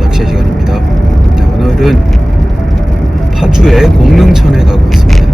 낚시 시간입니다. 네, 오늘은 파주의 공릉천에 가고 있습니다.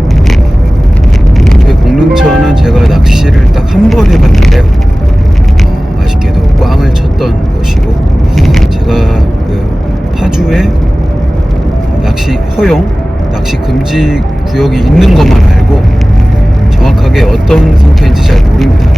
그 공릉천은 제가 낚시를 딱 한 번 해봤는데요. 어, 아쉽게도 꽝을 쳤던 곳이고 제가 그 파주에 낚시 허용, 낚시 금지 구역이 있는 것만 알고 정확하게 어떤 상태인지 잘 모릅니다.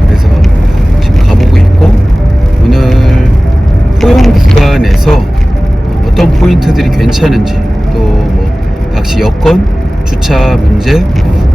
포인트들이 괜찮은지 또뭐 낚시 여건, 주차 문제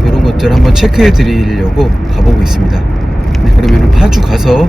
이런 것들 한번 체크해 드리려고 가보고 있습니다. 네, 그러면은 파주 가서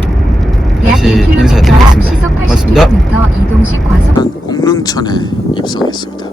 다시 인사드리겠습니다. 고맙습니다. 공릉천에 입성했습니다.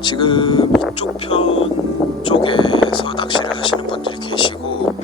지금 이쪽 편 쪽에서 낚시를 하시는 분들이 계시고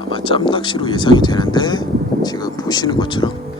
아마 짬 낚시로 예상이 되는데 지금 보시는 것처럼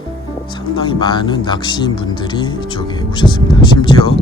상당히 많은 낚시인 분들이 이쪽에 오셨습니다. 심지어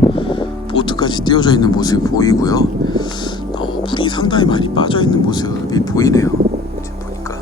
보트까지 띄워져 있는 모습이 보이고요. 어, 물이 상당히 많이 빠져 있는 모습이 보이네요. 보니까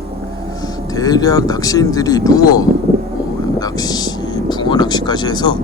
대략 낚시인들이 루어 어, 낚시, 붕어 낚시까지 해서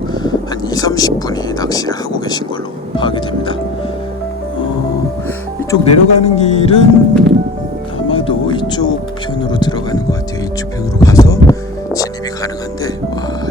한 2, 30분이 낚시를 하고 계신 걸로 파악이 됩니다. 어, 이쪽 내려가는 길은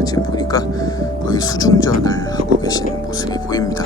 지금 보니까 거의 수중전을 하고 계신 모습이 보입니다.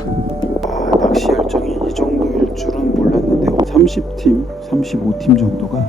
아, 낚시 열정이 이 정도일 줄은 몰랐는데요. 30팀, 35팀 정도가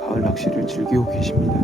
가을 낚시를 즐기고 계십니다.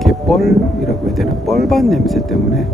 갯벌이라고 해야 되나? 뻘밭 냄새 때문에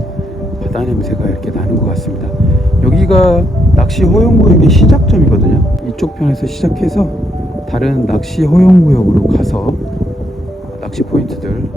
바다 냄새가 이렇게 나는 것 같습니다. 여기가 낚시 허용구역의 시작점이거든요. 이쪽 편에서 시작해서 다른 낚시 허용구역으로 가서 낚시 포인트들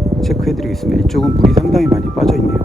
드리겠습니다. 이쪽은 물이 상당히 많이 빠져 있네요.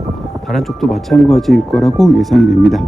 다른 쪽도 마찬가지일 거라고 예상이 됩니다.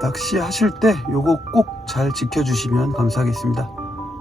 낚시 하실 때 요거 꼭 잘 지켜주시면 감사하겠습니다.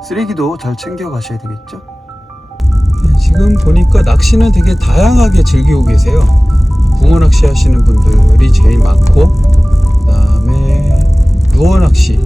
쓰레기도 잘 챙겨 가셔야 되겠죠? 네, 지금 보니까 낚시는 되게 다양하게 즐기고 계세요. 붕어 낚시 하시는 분들이 제일 많고, 그 다음에 루어 낚시,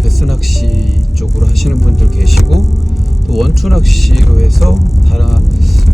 베스 낚시 쪽으로 하시는 분들 계시고, 또 원투 낚시로 해서 다라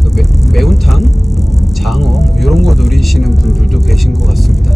그 매, 매운탕, 노리시는 분들도 계신 것 같습니다.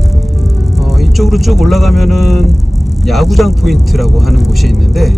어, 이쪽으로 쭉 올라가면은 야구장 포인트라고 하는 곳이 있는데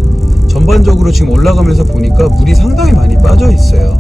전반적으로 지금 올라가면서 보니까 물이 상당히 많이 빠져 있어요.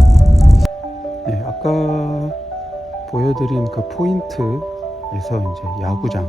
네, 아까 보여드린 그 포인트에서 이제 야구장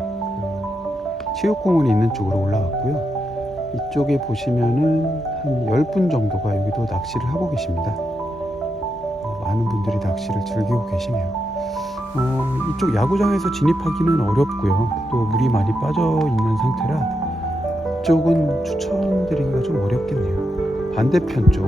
그 체육공원이 있는 쪽으로 올라갔고요. 이쪽에 보시면은 한 10분 정도가 여기도 낚시를 하고 계십니다. 어, 많은 분들이 낚시를 즐기고 계시네요. 어, 이쪽 야구장에서 진입하기는 어렵고요. 또 물이 많이 빠져 있는 상태라 이쪽은 추천드리기가 좀 어렵겠네요. 반대편 쪽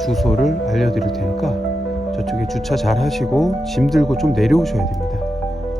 주소를 알려드릴 테니까 저쪽에 주차 잘 하시고 짐 들고 좀 내려오셔야 됩니다.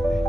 네.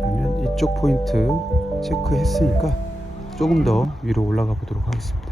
그러면 이쪽 포인트 체크했으니까 조금 더 위로 올라가 보도록 하겠습니다.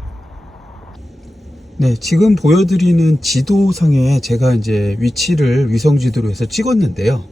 네, 지금 보여드리는 지도상에 제가 이제 위치를 위성 지도로 해서 찍었는데요.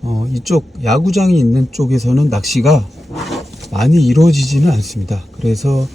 어, 이쪽 야구장이 있는 쪽에서는 낚시가 많이 이루어지지는 않습니다. 그래서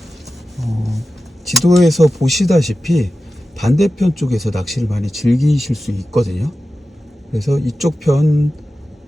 어, 지도에서 보시다시피 반대편 쪽에서 낚시를 많이 즐기실 수 있거든요. 그래서 이쪽 편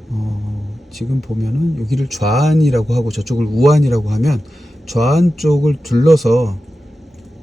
어, 지금 보면은 여기를 좌안이라고 하고 저쪽을 우안이라고 하면 좌안 쪽을 둘러서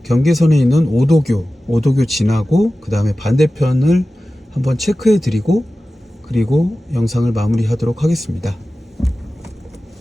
경계선에 있는 오도교, 오도교 지나고 그 다음에 반대편을 한번 체크해 드리고 그리고 영상을 마무리하도록 하겠습니다.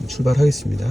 출발하겠습니다.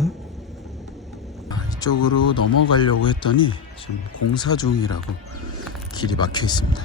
아, 이쪽으로 넘어가려고 했더니 지금 공사 중이라고 길이 막혀 있습니다.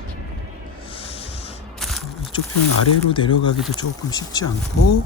이쪽 편 아래로 내려가기도 조금 쉽지 않고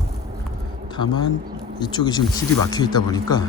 다만 이쪽이 지금 길이 막혀 있다 보니까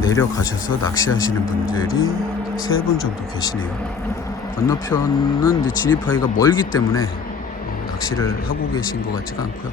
내려가셔서 낚시하시는 분들이 세 분 정도 계시네요. 건너편은 이제 진입하기가 멀기 때문에 어, 낚시를 하고 계신 것 같지가 않고요.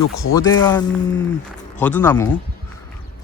요 거대한 버드나무,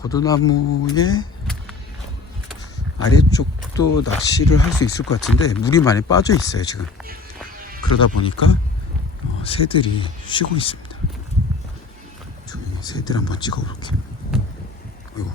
버드나무의 아래쪽도 낚시를 할 수 있을 것 같은데 물이 많이 빠져 있어요 지금. 그러다 보니까 어, 새들이 쉬고 있습니다. 저희 새들 한번 찍어볼게요. 아이고,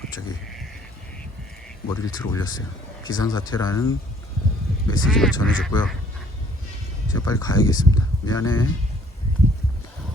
갑자기 머리를 들어 올렸어요. 비상사태라는 메시지가 전해졌고요. 제가 빨리 가야겠습니다. 미안해.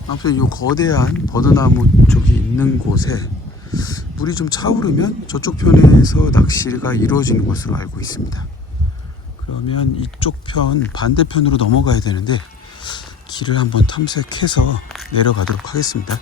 아무튼 이 거대한 버드나무 쪽이 있는 곳에 물이 좀 차오르면 저쪽 편에서 낚시가 이루어지는 것으로 알고 있습니다. 그러면 이쪽 편 반대편으로 넘어가야 되는데 길을 한번 탐색해서 내려가도록 하겠습니다.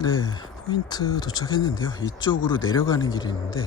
네, 포인트 도착했는데요. 이쪽으로 내려가는 길이 있는데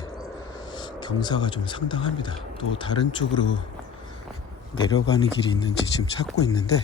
경사가 좀 상당합니다. 또 다른 쪽으로 내려가는 길이 있는지 지금 찾고 있는데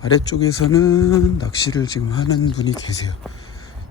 아래쪽에서는 낚시를 지금 하는 분이 계세요.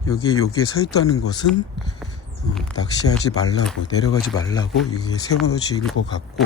여기 여기에 서 있다는 것은 어, 낚시하지 말라고 내려가지 말라고 이게 세워진 것 같고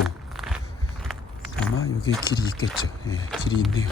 아마 여기 길이 있겠죠. 예, 길이 있네요.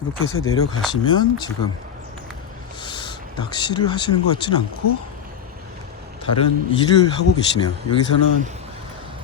이렇게 해서 내려가시면 지금 낚시를 하시는 것 같진 않고 다른 일을 하고 계시네요. 여기서는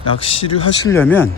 낚시를 하시려면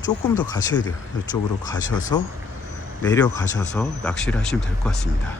조금 더 가셔야 돼요. 이쪽으로 가셔서 내려가셔서 낚시를 하시면 될 것 같습니다.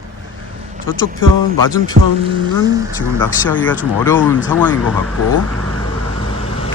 저쪽 편 맞은편은 지금 낚시하기가 좀 어려운 상황인 것 같고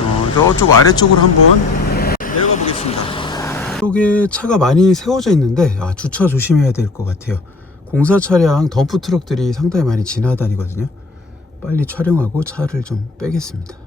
어, 저쪽 아래쪽으로 한번 내려가 보겠습니다. 이쪽에 차가 많이 세워져 있는데 아, 주차 조심해야 될 것 같아요. 공사 차량 덤프 트럭들이 상당히 많이 지나다니거든요. 빨리 촬영하고 차를 좀 빼겠습니다.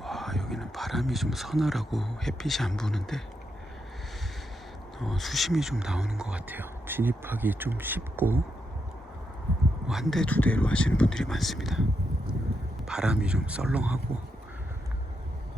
와 여기는 바람이 좀 서늘하고 햇빛이 안 부는데 어, 수심이 좀 나오는 것 같아요. 진입하기 좀 쉽고 뭐 한 대 두 대로 하시는 분들이 많습니다. 바람이 좀 썰렁하고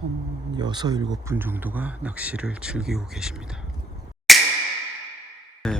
한 여섯 일곱 분 정도가 낚시를 즐기고 계십니다.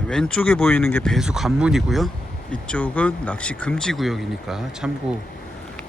네, 왼쪽에 보이는 게 배수 관문이고요. 이쪽은 낚시 금지 구역이니까 참고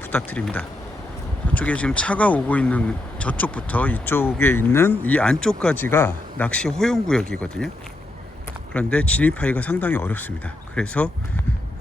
부탁드립니다. 저쪽에 지금 차가 오고 있는 저쪽부터 이쪽에 있는 이 안쪽까지가 낚시 허용 구역이거든요. 그런데 진입하기가 상당히 어렵습니다. 그래서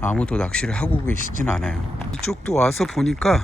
아무도 낚시를 하고 계시진 않아요. 이쪽도 와서 보니까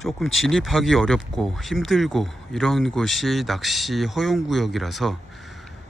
조금 진입하기 어렵고 힘들고 이런 곳이 낚시 허용 구역이라서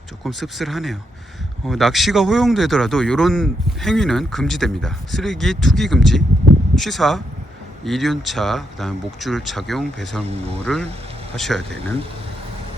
조금 씁쓸하네요. 어, 낚시가 허용되더라도 이런 행위는 금지됩니다. 쓰레기 투기 금지, 취사, 이륜차, 그다음에 목줄 착용, 배설물을 하셔야 되는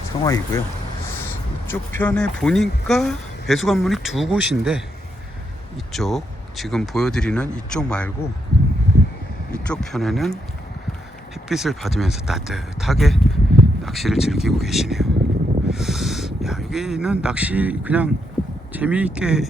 상황이고요. 이쪽 편에 보니까 배수관문이 두 곳인데 이쪽 지금 보여드리는 이쪽 말고 이쪽 편에는 햇빛을 받으면서 따뜻하게 낚시를 즐기고 계시네요. 야 여기는 낚시 그냥 재미있게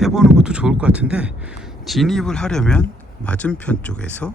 해보는 것도 좋을 것 같은데 진입을 하려면 맞은편 쪽에서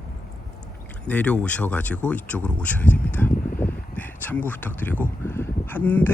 내려오셔가지고 이쪽으로 오셔야 됩니다. 네, 참고 부탁드리고 한 대,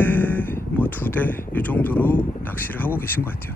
뭐 두 대 이 정도로 낚시를 하고 계신 것 같아요.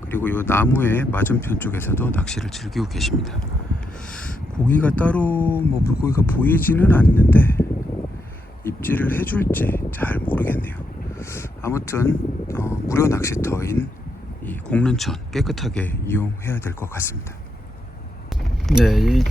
그리고 이 나무의 맞은편 쪽에서도 낚시를 즐기고 계십니다. 고기가 따로 뭐 물고기가 보이지는 않는데 입질을 해줄지 잘 모르겠네요. 아무튼 어, 무료 낚시터인 이 공릉천 깨끗하게 이용해야 될 것 같습니다. 네, 이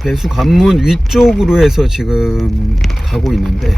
배수 관문 위쪽으로 해서 지금 가고 있는데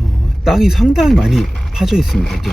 어, 땅이 상당히 많이 파져 있습니다. 이제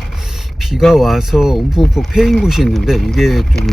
비가 와서 움푹움푹 패인 곳이 있는데 이게 좀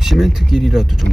시멘트 길이라도 좀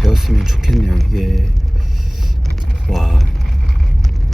되었으면 좋겠네요. 이게 와.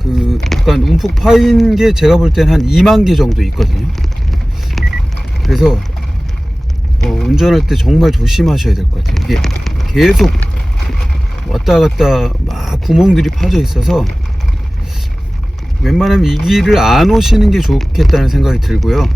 그 약간 움푹 파인 게 제가 볼 때는 한 2만 개 정도 있거든요. 그래서 어, 운전할 때 정말 조심하셔야 될 것 같아요. 이게 계속 왔다 갔다 막 구멍들이 파져 있어서 웬만하면 이 길을 안 오시는 게 좋겠다는 생각이 들고요.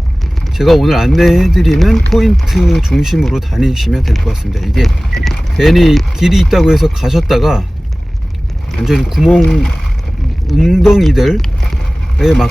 제가 오늘 안내해드리는 포인트 중심으로 다니시면 될 것 같습니다. 이게 괜히 길이 있다고 해서 가셨다가 완전히 구멍 웅덩이들에 막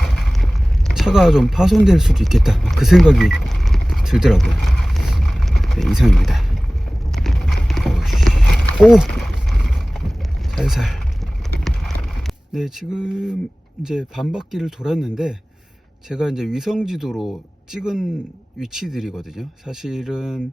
차가 좀 파손될 수도 있겠다. 막그 생각이 들더라고요. 네, 이상입니다. 오! 살살. 네, 지금 이제 반바퀴를 돌았는데 제가 이제 위성지도로 찍은 위치들이거든요. 사실은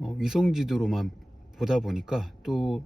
어, 위성지도로만 보다 보니까 또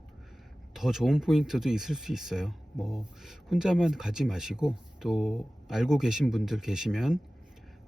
더 좋은 포인트도 있을 수 있어요. 뭐 혼자만 가지 마시고 또 알고 계신 분들 계시면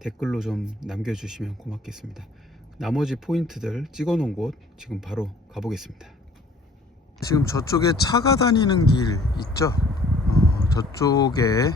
댓글로 좀 남겨주시면 고맙겠습니다. 나머지 포인트들 찍어 놓은 곳 지금 바로 가보겠습니다. 지금 저쪽에 차가 다니는 길 있죠? 어, 저쪽에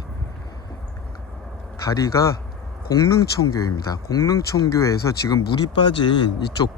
다리가 공릉청교입니다. 공릉청교에서 지금 물이 빠진 이쪽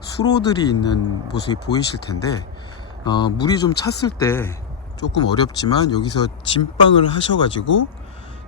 수로들이 있는 모습이 보이실 텐데 어, 물이 좀 찼을 때 조금 어렵지만 여기서 진방을 하셔가지고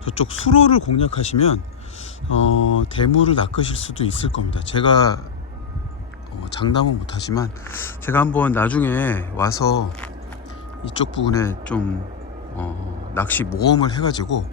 저쪽 수로를 공략하시면 어, 대물을 낚으실 수도 있을 겁니다. 제가 어, 장담은 못하지만 제가 한번 나중에 와서 이쪽 부분에 좀 어, 낚시 모험을 해가지고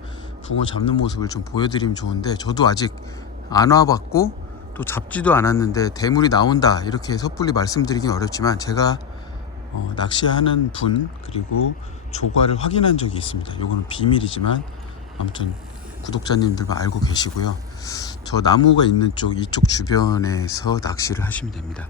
붕어 잡는 모습을 좀 보여드리면 좋은데 저도 아직 안 와봤고 또 잡지도 않았는데 대물이 나온다 이렇게 섣불리 말씀드리긴 어렵지만 제가 어, 낚시하는 분 그리고 조과를 확인한 적이 있습니다. 요거는 비밀이지만 아무튼 구독자님들만 알고 계시고요. 저 나무가 있는 쪽 이쪽 주변에서 낚시를 하시면 됩니다.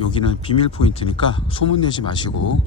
여기는 비밀 포인트니까 소문 내지 마시고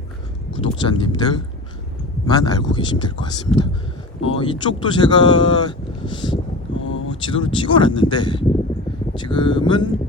구독자님들만 알고 계시면 될 것 같습니다. 어, 이쪽도 제가 어, 지도로 찍어놨는데 지금은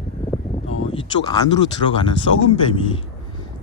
어, 이쪽 안으로 들어가는 썩은 뱀이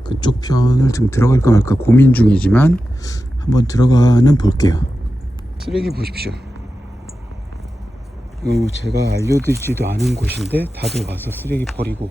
그쪽 편을 좀 들어갈까 말까 고민 중이지만 한번 들어가는 볼게요. 쓰레기 보십시오. 이거 제가 알려드리지도 않은 곳인데 다들 와서 쓰레기 버리고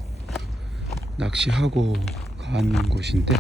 낚시하고 가는 곳인데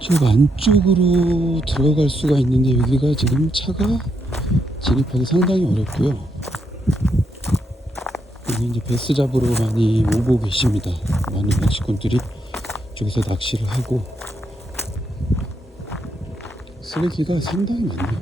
이쪽 안쪽으로 들어갈 수가 있는데 여기가 지금 차가 진입하기 상당히 어렵고요. 여기 이제 베스 잡으러 많이 오고 계십니다. 많은 낚시꾼들이 저기서 낚시를 하고 쓰레기가 상당히 많네요.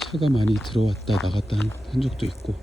차가 많이 들어왔다 나갔다 한, 한 적도 있고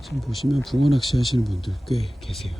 지금 보시면 붕어 낚시 하시는 분들 꽤 계세요.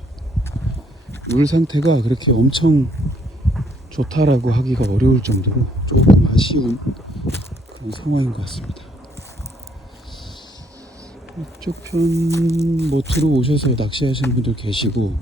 물 상태가 그렇게 엄청 좋다라고 하기가 어려울 정도로 조금 아쉬운 그런 상황인 것 같습니다. 이쪽 편 모트로 오셔서 낚시하시는 분들 계시고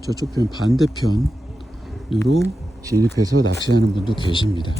저쪽 편 반대편으로 진입해서 낚시하는 분도 계십니다.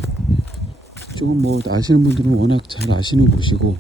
이쪽은 뭐 아시는 분들은 워낙 잘 아시는 곳이고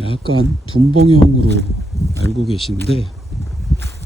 약간 둔봉형으로 알고 계신데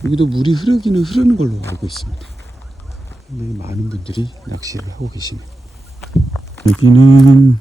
여기도 물이 흐르기는 흐르는 걸로 알고 있습니다. 굉장히 많은 분들이 낚시를 하고 계시네요. 여기는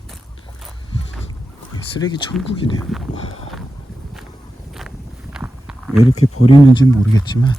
쓰레기 천국이네요. 와. 왜 이렇게 버리는지는 모르겠지만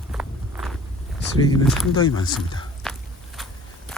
쓰레기는 상당히 많습니다.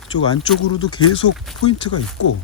이쪽 안쪽으로도 계속 포인트가 있고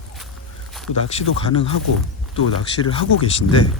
또 낚시도 가능하고 또 낚시를 하고 계신데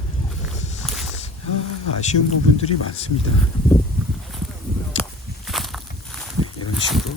아, 아쉬운 부분들이 많습니다. 네, 이런 식으로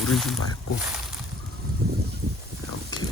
물은 좀 맑고 이렇게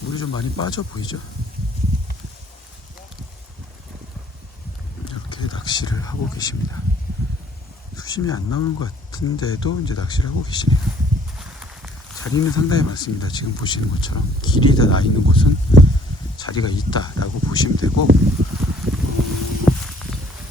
물이 좀 많이 빠져 보이죠? 이렇게 낚시를 하고 계십니다. 수심이 안 나오는 것 같은데도 이제 낚시를 하고 계시네요. 자리는 상당히 많습니다. 지금 보시는 것처럼 길이 다 나 있는 곳은 자리가 있다라고 보시면 되고 어,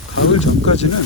가을 전까지는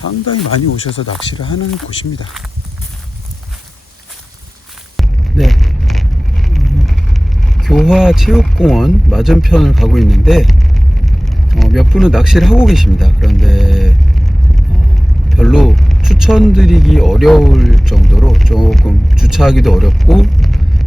상당히 많이 오셔서 낚시를 하는 곳입니다. 네. 어, 교화 체육공원 맞은편을 가고 있는데 어, 몇 분은 낚시를 하고 계십니다. 그런데 어, 별로 추천드리기 어려울 정도로 조금 주차하기도 어렵고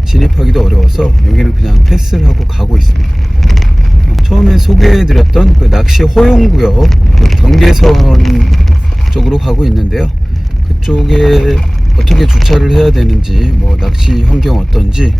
진입하기도 어려워서 여기는 그냥 패스를 하고 가고 있습니다. 어, 처음에 소개해드렸던 그 낚시 허용구역 그 경계선 쪽으로 가고 있는데요. 그쪽에 어떻게 주차를 해야 되는지 뭐 낚시 환경 어떤지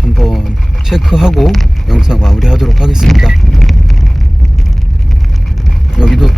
한번 체크하고 영상 마무리하도록 하겠습니다. 여기도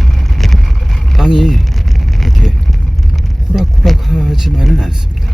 땅이 이렇게 호락호락하지만은 않습니다.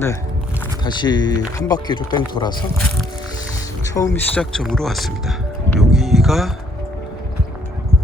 네, 다시 한 바퀴를 뺑 돌아서 처음 시작점으로 왔습니다. 여기가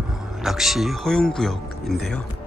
어, 낚시 허용구역인데요.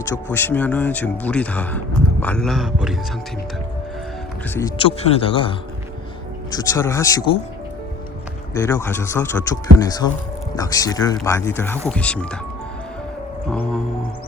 이쪽 보시면은 지금 물이 다 말라버린 상태입니다. 그래서 이쪽 편에다가 주차를 하시고 내려가셔서 저쪽 편에서 낚시를 많이들 하고 계십니다. 어,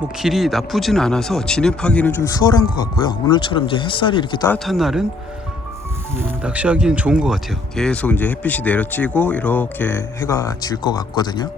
뭐 길이 나쁘진 않아서 진입하기는 좀 수월한 것 같고요. 오늘처럼 이제 햇살이 이렇게 따뜻한 날은 어, 낚시하기는 좋은 것 같아요. 계속 이제 햇빛이 내려찌고 이렇게 해가 질 것 같거든요.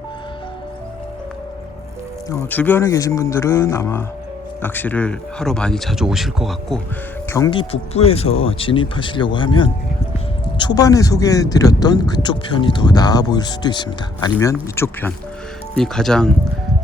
어, 주변에 계신 분들은 아마 낚시를 하러 많이 자주 오실 것 같고 경기 북부에서 진입하시려고 하면 초반에 소개해드렸던 그쪽 편이 더 나아 보일 수도 있습니다. 아니면 이쪽 편이 가장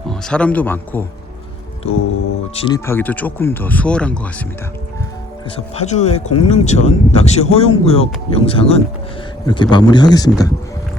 어, 사람도 많고 또 진입하기도 조금 더 수월한 것 같습니다. 그래서 파주의 공릉천 낚시 허용구역 영상은 이렇게 마무리하겠습니다.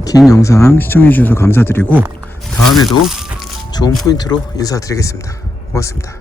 긴 영상 시청해주셔서 감사드리고 다음에도 좋은 포인트로 인사드리겠습니다. 고맙습니다.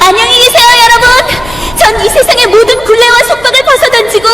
안녕히 계세요, 여러분! 전 이 세상의 모든 굴레와 속박을 벗어던지고